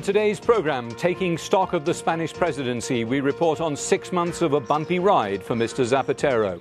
In today's programme, taking stock of the Spanish presidency, we report on six months of a bumpy ride for Mr. Zapatero.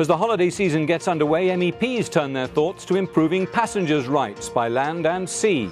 As the holiday season gets underway, MEPs turn their thoughts to improving passengers' rights by land and sea.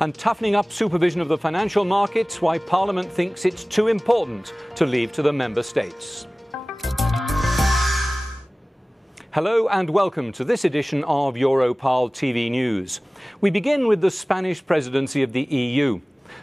And toughening up supervision of the financial markets, why Parliament thinks it's too important to leave to the member states. Hello and welcome to this edition of Europarl TV News. We begin with the Spanish presidency of the EU.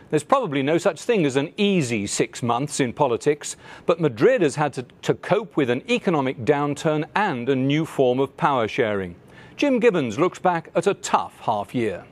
There's probably no such thing as an easy six months in politics, but Madrid has had to, to, cope with an economic downturn and a new form of power sharing. Jim Gibbons looks back at a tough half year.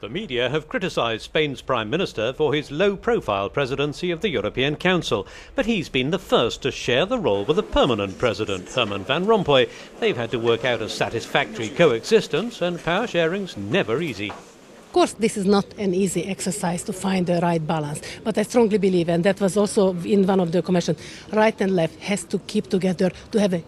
The media have criticised Spain's Prime Minister for his low profile presidency of the European Council, but he's been the first to share the role with the permanent president, Herman Van Rompuy. They've had to work out a satisfactory coexistence, and power sharing's never easy. Of course, this is not an easy exercise to find the right balance, but I strongly believe, and that was also in one of the commissions, right and left has to keep together to have a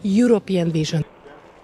European vision.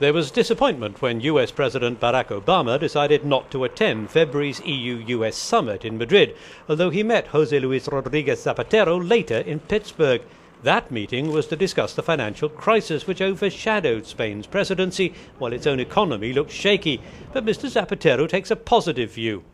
There was disappointment when US President Barack Obama decided not to attend February's EU US summit in Madrid, although he met Jose Luis Rodriguez Zapatero later in Pittsburgh. That meeting was to discuss the financial crisis which overshadowed Spain's presidency while its own economy looked shaky. But Mr. Zapatero takes a positive view.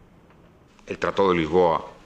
El Tratado de Lisboa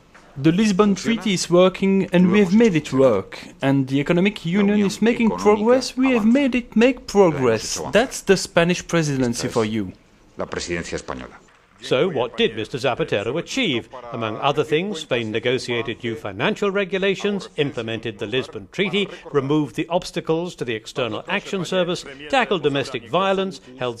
the Lisbon Treaty is working and we have made it work. And the Economic Union is making progress, we have made it make progress. That's the Spanish presidency for you. La presidencia española. So, what did Mr. Zapatero achieve? Among other things, Spain negotiated new financial regulations, implemented the Lisbon Treaty, removed the obstacles to the External Action Service, tackled domestic violence, held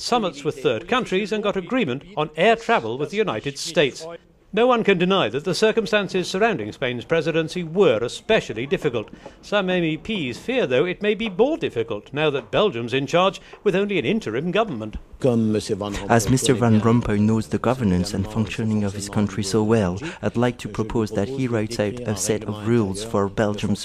summits with third countries, and got agreement on air travel with the United States. No one can deny that the circumstances surrounding Spain's presidency were especially difficult. Some MEPs fear, though, it may be more difficult now that Belgium's in charge with only an interim government. As Mr. Van Rompuy knows the governance and functioning of his country so well, I'd like to propose that he writes out a set of rules for Belgium's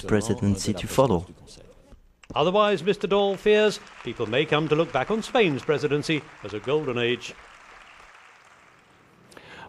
presidency to follow. Otherwise, Mr. Daul fears people may come to look back on Spain's presidency as a golden age.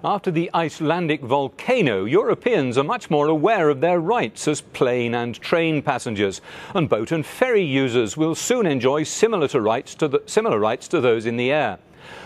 After the Icelandic volcano, Europeans are much more aware of their rights as plane and train passengers, and boat and ferry users will soon enjoy similar, to rights, to the, similar rights to those in the air.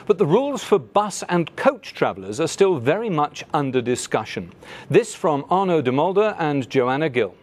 But the rules for bus and coach travellers are still very much under discussion. This from Arno de Mulder and Joanna Gill.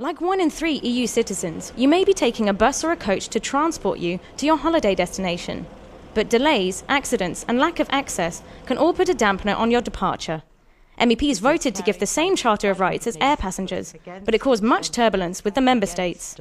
Like one in three EU citizens, you may be taking a bus or a coach to transport you to your holiday destination but delays, accidents, and lack of access can all put a dampener on your departure. MEPs voted to give the same Charter of Rights as air passengers, but it caused much turbulence with the member states.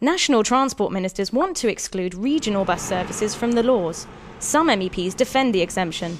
National transport ministers want to exclude regional bus services from the laws. Some MEPs defend the exemption.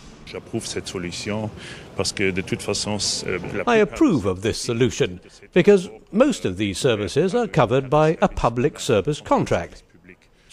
Euh, I approve of this solution because most of these services are covered by a public service contract.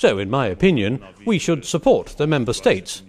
So, in my opinion, we should support the member states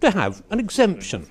to have an exemption.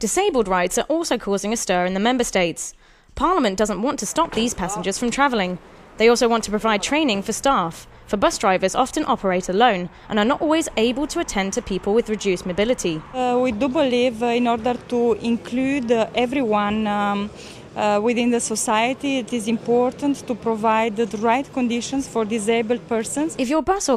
Disabled rights are also causing a stir in the member states. Parliament doesn't want to stop these passengers from travelling. They also want to provide training for staff, for bus drivers often operate alone and are not always able to attend to people with reduced mobility. Uh, we do believe uh, in order to include uh, everyone um, uh, within the society, it is important to provide the right conditions for disabled persons. If your bus or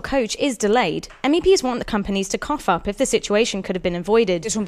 coach is delayed, MEPs want the companies to cough up if the situation could have been avoided. It's not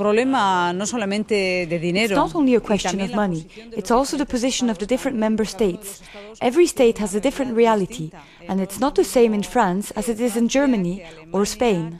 only a question of money, it's also the position of the different member states. Every state has a different reality, and it's not the same in France as it is in Germany or Spain.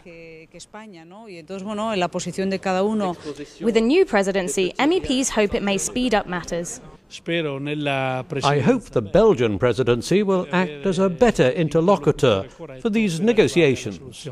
With a new presidency, MEPs hope it may speed up matters. I hope the Belgian presidency will act as a better interlocutor for these negotiations.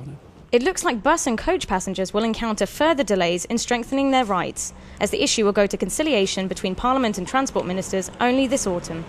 It looks like bus and coach passengers will encounter further delays in strengthening their rights, as the issue will go to conciliation between Parliament and Transport Ministers only this autumn.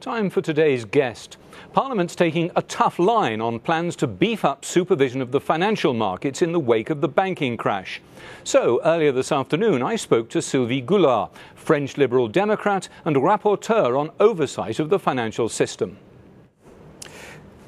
Time for today's guest. Parliament's taking a tough line on plans to beef up supervision of the financial markets in the wake of the banking crash. So, earlier this afternoon, I spoke to Sylvie Goulard, French Liberal Democrat and rapporteur on oversight of the financial system.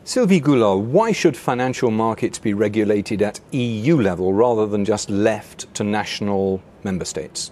Sylvie Goulard, why should financial markets be regulated at EU level rather than just left to national member states?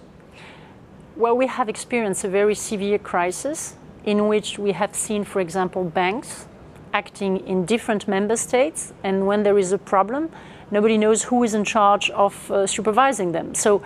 Well, we have experienced a very severe crisis in which we have seen, for example, banks acting in different member states, and when there is a problem, nobody knows who is in charge of uh, supervising them. So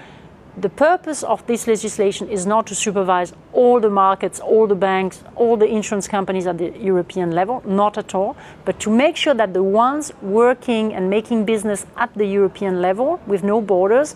the purpose of this legislation is not to supervise all the markets, all the banks, all the insurance companies at the European level, not at all, but to make sure that the ones working and making business at the European level with no borders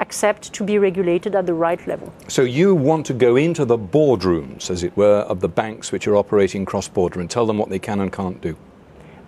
accept to be regulated at the right level. So you want to go into the boardrooms, as it were, of the banks which are operating cross-border and tell them what they can and can't do?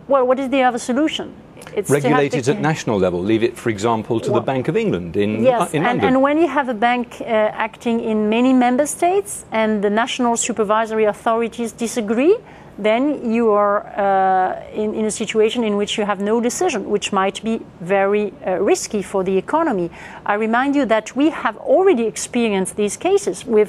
Well, what is the other solution? It's Regulate at national level. Leave it, for example, to well, the Bank of England in, yes, uh, in and, London. and when you have a bank uh, acting in many member states and the national supervisory authorities disagree, then you are uh, in, in, a situation in which you have no decision, which might be very uh, risky for the economy. I remind you that we have already experienced these cases with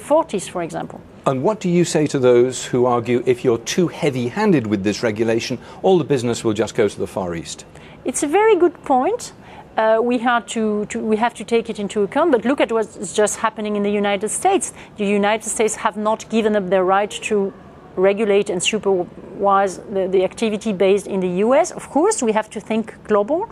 Fortis, for example. And what do you say to those who argue if you're too heavy handed with this regulation, all the business will just go to the Far East? It's a very good point. Uh, we, have to, to, we have to take it into account. But look at what's just happening in the United States. The United States have not given up their right to regulate and supervise the, the activity based in the US. Of course, we have to think global.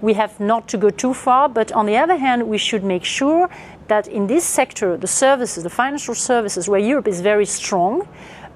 We have not to go too far, but on the other hand, we should make sure that in this sector, the services, the financial services, where Europe is very strong,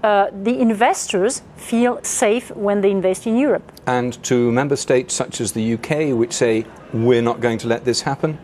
uh, the investors feel safe when they invest in Europe. And to member states such as the UK, which say, we're not going to let this happen?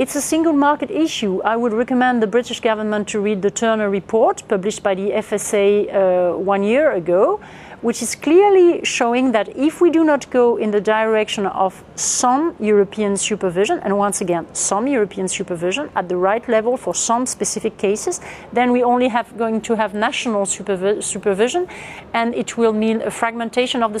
It's a single market issue. I would recommend the British government to read the Turner report published by the FSA uh, one year ago, which is clearly showing that if we do not go in the direction of some European supervision, and once again, some European supervision at the right level for some specific cases, then we only have going to have national supervi supervision, and it will mean a fragmentation of the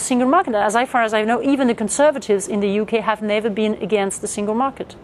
single market. As far as I know, even the Conservatives in the UK have never been against the single market.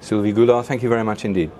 Sylvie Goulard, thank you very much indeed.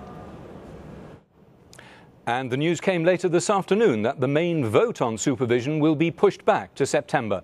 And the news came later this afternoon that the main vote on supervision will be pushed back to September.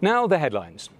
Now, the headlines.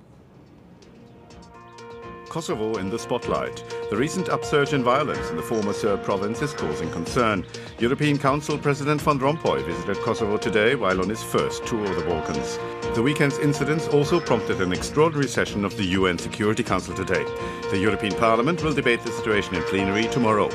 Kosovo in the spotlight. The recent upsurge in violence in the former Serb province is causing concern. European Council President Van Rompuy visited Kosovo today while on his first tour of the Balkans. The weekend's incidents also prompted an extraordinary session of the UN Security Council today. The European Parliament will debate the situation in plenary tomorrow.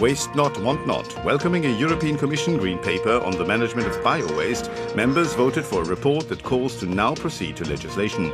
Waste Not, Want Not, welcoming a European Commission Green Paper on the management of bio-waste, members voted for a report that calls to now proceed to legislation.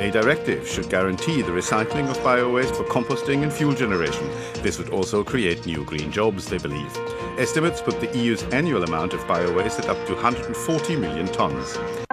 A directive should guarantee the recycling of bio-waste for composting and fuel generation. This would also create new green jobs, they believe. Estimates put the EU's annual amount of bio-waste at up to 140 million tonnes.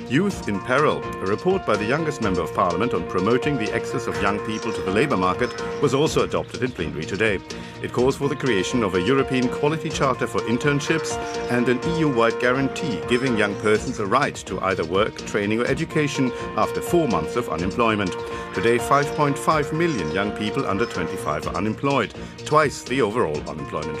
Youth in Peril, a report by the youngest Member of Parliament on promoting the access of young people to the labour market, was also adopted in plenary today. It calls for the creation of a European Quality Charter for internships and an EU-wide guarantee giving young persons a right to either work, training or education after four months of unemployment. Today, 5.5 million young people under 25 are unemployed, twice the overall unemployment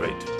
rate.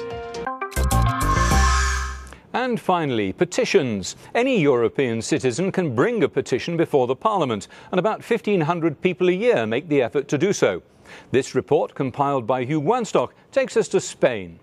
And finally, petitions. Any European citizen can bring a petition before the Parliament, and about 1,500 people a year make the effort to do so. This report, compiled by Hugh Wernstock, takes us to Spain.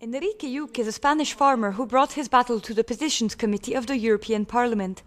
Enrique Yuc is a Spanish farmer who brought his battle to the Petitions Committee of the European Parliament.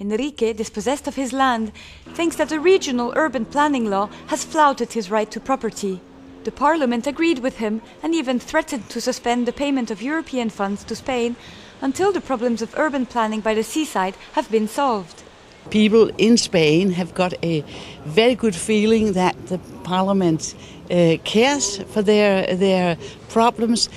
Enrique, dispossessed of his land, thinks that the regional urban planning law has flouted his right to property. The Parliament agreed with him and even threatened to suspend the payment of European funds to Spain until the problems of urban planning by the seaside have been solved. People in Spain have got a very good feeling that the Parliament uh, cares for their their problems,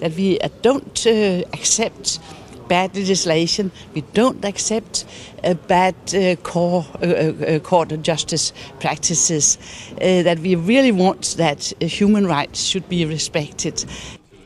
that we uh, don't uh, accept bad legislation. We don't accept uh, bad uh, core, uh, uh court justice practices. Uh, that we really want that uh, human rights should be respected.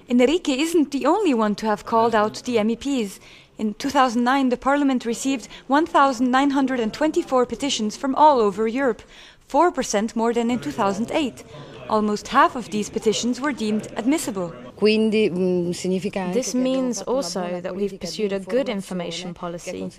Enrique isn't the only one to have called out the MEPs. In 2009, the Parliament received 1,924 petitions from all over Europe, 4% more than in 2008. Almost half of these petitions were deemed admissible. This means also that we've pursued a good information policy,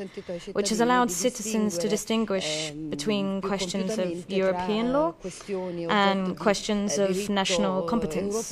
which has allowed citizens to distinguish between questions of European law and questions of national competence.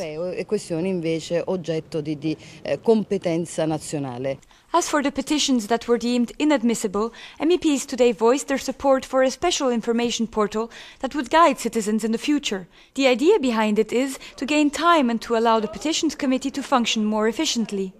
As for the petitions that were deemed inadmissible, MEPs today voiced their support for a special information portal that would guide citizens in the future. The idea behind it is to gain time and to allow the Petitions Committee to function more efficiently.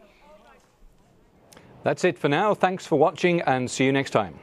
That's it for now. Thanks for watching and see you next time.